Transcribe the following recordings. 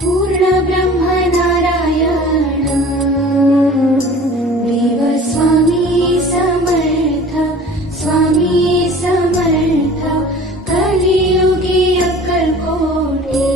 पूर्ण नारायण देव स्वामी समर्थ स्वामी समर्थ कलियुगे अकर्कोटे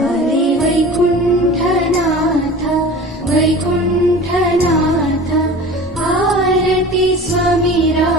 हरे वैकुण्ठनाथ वैकुण्ठनाथ आलति स्वामिरा